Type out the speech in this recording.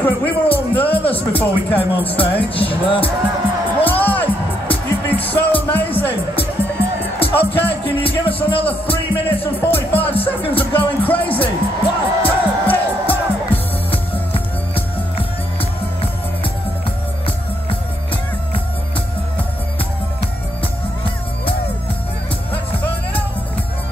secret. We were all nervous before we came on stage. Why? You've been so amazing. Okay, can you give us another three minutes